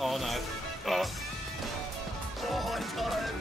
Oh no. Oh, Oh, I died.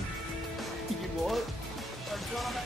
you what? I died.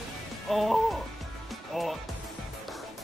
Oh! Oh!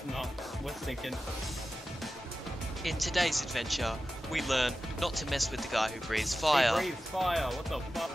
No, we're sinking. In today's adventure, we learn not to mess with the guy who breathes He fire. breathes fire, what the fuck?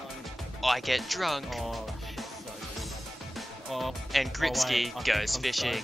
I get drunk, Oh, shit's so. Oh, and oh, Gritsky wait, I think goes I'm fishing.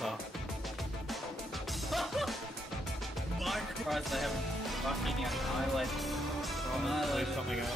My Christ, they haven't fucking annihilated. Leave something. Uh,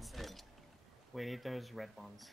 see. we need those red ones.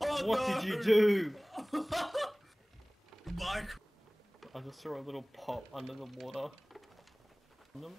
Oh, what no! did you do? My I just saw a little pop under the water. on them,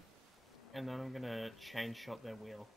And then I'm gonna chain shot their wheel.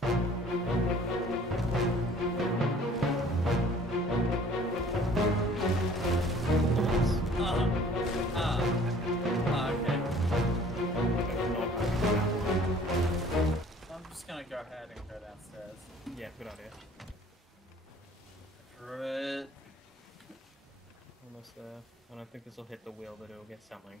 This will hit the wheel, but it'll get something.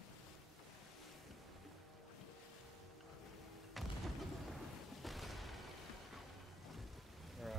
Right.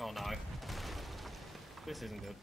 Oh no. This isn't good.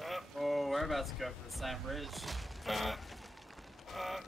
Uh, Oh, we're about to go for the same ridge. uh, uh,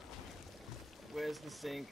where's the sink?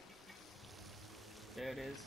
There it is.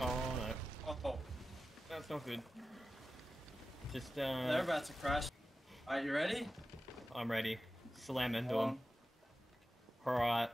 Oh no, Oh, that's not good. Just uh... they're about to crash. Alright, you ready? I'm ready. Slam into Hold him. Alright.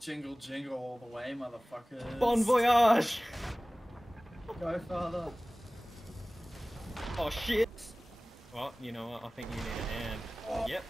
Jingle jingle all the way, motherfuckers. Bon voyage! Go, father. Oh shit! Well, you know what? I think you need a hand. Oh. Yep.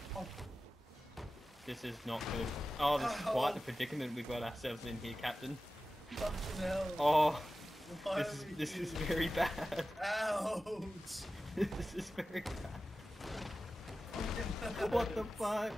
This is not good. Oh, this is quite the predicament we've got ourselves in here, Captain. Fucking hell. Oh, Why this is this is very bad. Ouch. this is very bad. What the fuck?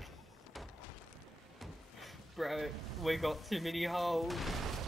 Bro, we got too many holes.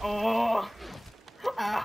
Oh! Ow!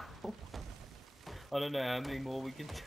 I don't know how many more we can take.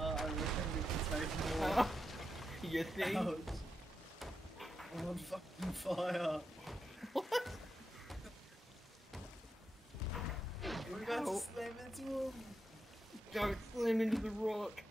Uh, I reckon we can take more. You think? Ouch. I'm on fucking fire. What? We're about Ow. to slam into him. Don't slam into the rock.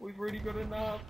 We've already got enough.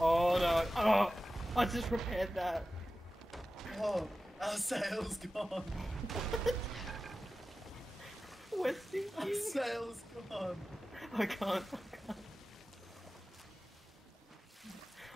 Oh no. Oh! I just repaired that. Oh, our sail's gone. We're Our sail's gone. I can't. I can't.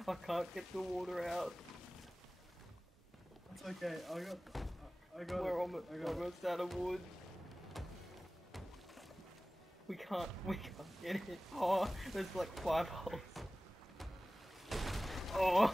I can't get the water out. That's okay. I got. I- I got. We're almost, I got. almost out of wood. We can't. We can't get it. Oh, there's like five holes. Oh.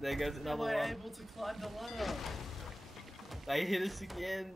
There goes another one. Am I one. able to climb the ladder? They hit us again.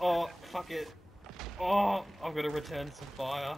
Oh, fuck it. Oh, I'm gonna return some fire.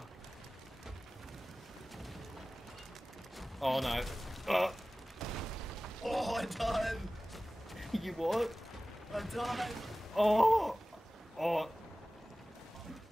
Oh no. Oh, Oh, I died. you what? I died. Oh! Oh!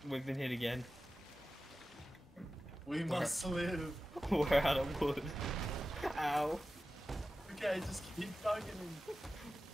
We've been hit again. We must live. We're out of wood. Ow. Okay, just keep bugging him.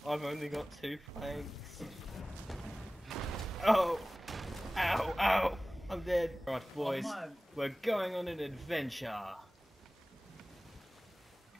I've only got two planks. Oh! Ow, ow! I'm dead. Right, boys. Oh. We're going on an adventure.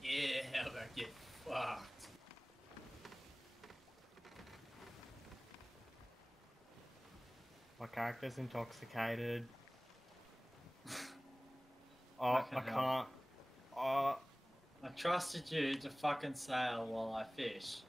Yeah, how about get fucked? My character's intoxicated. Oh, I can't. Oh, I trusted you to fucking sail while I fish.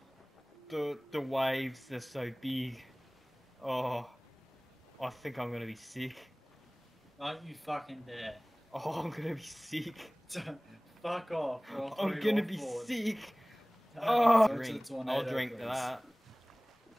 the the waves are so big. Oh, I think I'm gonna be sick. Don't you fucking dare. Oh, I'm gonna be sick. Fuck off. I'll I'm gonna be board. sick. No, Oh, go to the drink. I'll drink to please. that.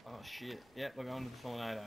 Oh shit. Yep, we're going to the tornado.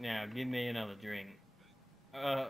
Now, give me another drink. Uh.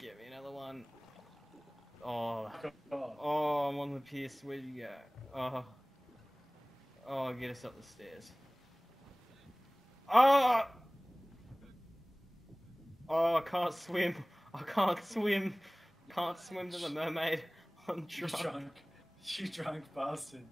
Get me another one. Oh, Oh, oh, I'm on the piss. Where'd you go? Oh, oh, get us up the stairs. Oh, oh, I can't swim. I can't swim. Can't swim to the mermaid. I'm drunk. drunk. You drunk bastard.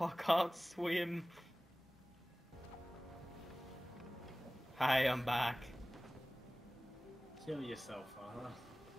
I can't swim. Hey, I'm back. Kill yourself, huh?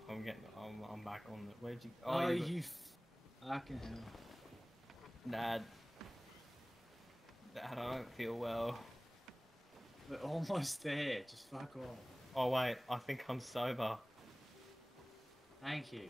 I'm getting. I'm, I'm back on the. Where'd you? Oh, oh you. you fucking hell. Dad. Dad, I don't feel well. We're almost there. Just fuck off. Oh wait, I think I'm sober. Thank you.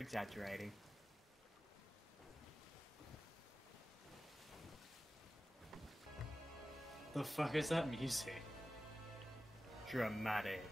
Exaggerating. The fuck is that music? Dramatic.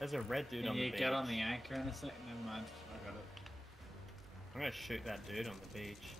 There's a red dude Can on the beach. you get on the anchor in a sec? Never mind. I got it. I'm gonna shoot that dude on the beach.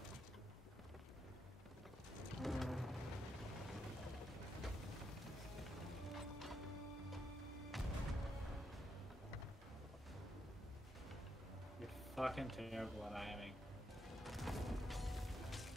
Fucking terrible at aiming.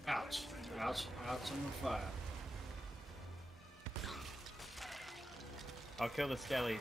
Ouch. Ouch. Ouch. I'm on fire. I'll kill the skellies.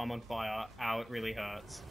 I'm on fire. Ow, it really hurts.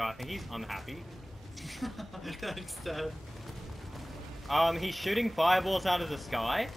Oh, I think he's unhappy. Thanks, Dad. Um, he's shooting fireballs out of the sky.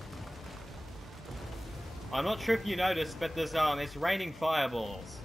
I'm not sure if you noticed, but there's um, it's raining fireballs.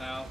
Now,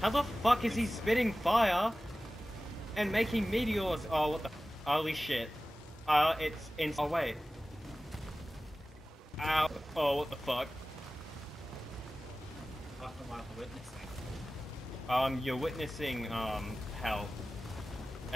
How the fuck is he spitting fire and making meteors? Oh, what the? Holy shit! Uh, it's in. Oh wait. Ow! Oh, what the fuck? fuck am I witnessing? Um, you're witnessing um hell.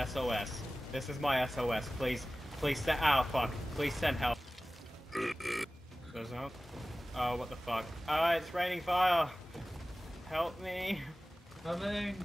SOS. This is my SOS. Please, please send. Ah, fuck. Please send help. There's no. Oh, what the fuck? Ah, it's raining fire. Help me. Coming.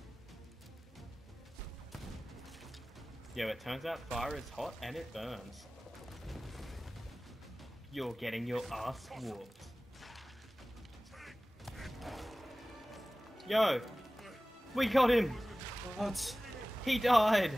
Yo, it turns out fire is hot and it burns. You're getting your ass whooped. Yo! We got him! What? He died!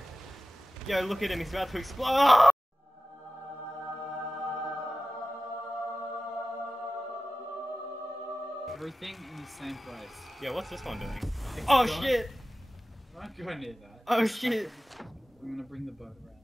Yo, look at him, he's about to explode! Everything in the same place. Yo, what's this one doing? It's Oh gone. shit! I'm not going near that. Oh shit! I'm gonna bring the boat around.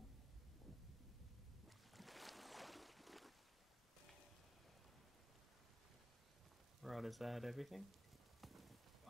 Right, is that everything?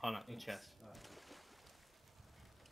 Oh no, the It's, chest.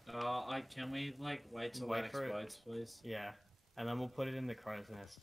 Uh, uh, I can we like wait till Wait that for it. explodes, please? Yeah. And then we'll put it in the crow's nest.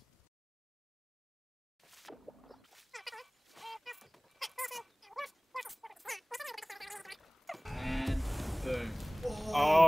thing. Oh, oh